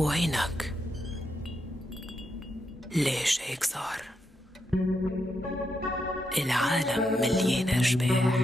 وينك؟ ليش هيك صار؟ العالم مليان أشباح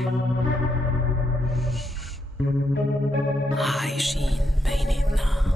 عايشين بيناتنا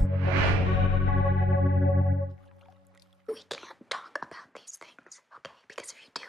We can't talk about these things, okay? Because if you do,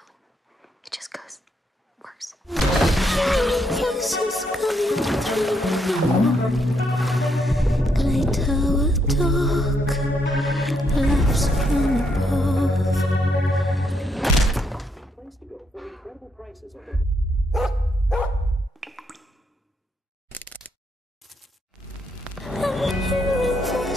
it just goes worse.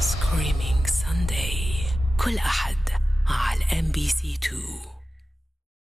Screaming Sunday كل أحد على NBC Two.